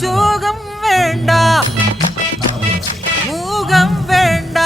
ശോകം വേണ്ട. മൂകം വേണ്ട.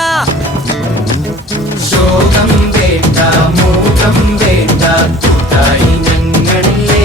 ശോകം വേണ്ട മൂകം വേണ്ട. കൂട്ടായി ഞങ്ങളില്ലേ.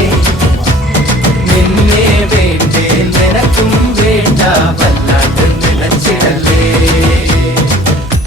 നിന്നെ വേണ്ടേ നിനക്കും വേണ്ട. വല്ലാണ്ട് നിലച്ചിടല്ലേ.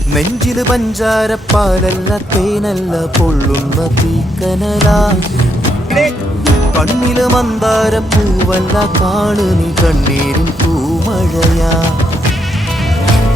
നെഞ്ചിൽ പഞ്ചാരപ്പാലല്ല തേനല്ല പൊള്ളുന്ന തീക്കനല കണ്ണിൽ മന്ദാര പൂവല്ല കാണു നീ കണ്ണീരിൻ പൂമഴയാ.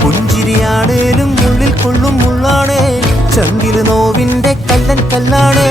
പുഞ്ചിരിയാണേലും ഉള്ളിൽ കൊള്ളും മുള്ളാണേ. ചങ്കിൽ നോവിന്റെ കല്ലൻ കല്ലാണേ.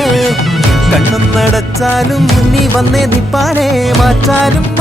കണ്ണും നടച്ചാലും മുന്നി വന്നേ നിപ്പാനേ മാറ്റാലും